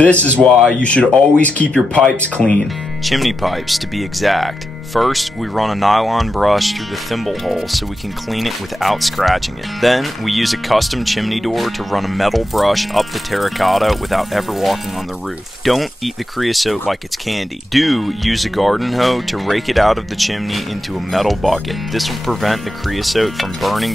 This is why you should always keep your pipes clean. Chimney pipes, to be exact. First, we run a nylon brush through the thimble hole so we can clean it without scratching it. Then, we use a custom chimney door to run a metal brush up the terracotta without ever walking on the roof. Don't eat the creosote like it's candy. Do use a garden hoe to rake it out of the chimney into a metal bucket. This will prevent the creosote from burning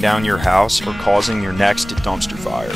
down your house or causing your next dumpster fire.